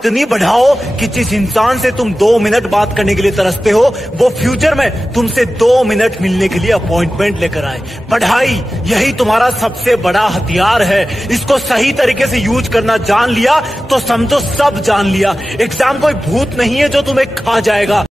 इतनी बढ़ाओ कि जिस इंसान से तुम दो मिनट बात करने के लिए तरसते हो, वो फ्यूचर में तुमसे दो मिनट मिलने के लिए अपॉइंटमेंट लेकर आए। पढ़ाई यही तुम्हारा सबसे बड़ा हथियार है। इसको सही तरीके से यूज़ करना जान लिया तो समझो सब जान लिया। एग्ज़ाम कोई भूत नहीं है जो तुम्हें खा जाएगा।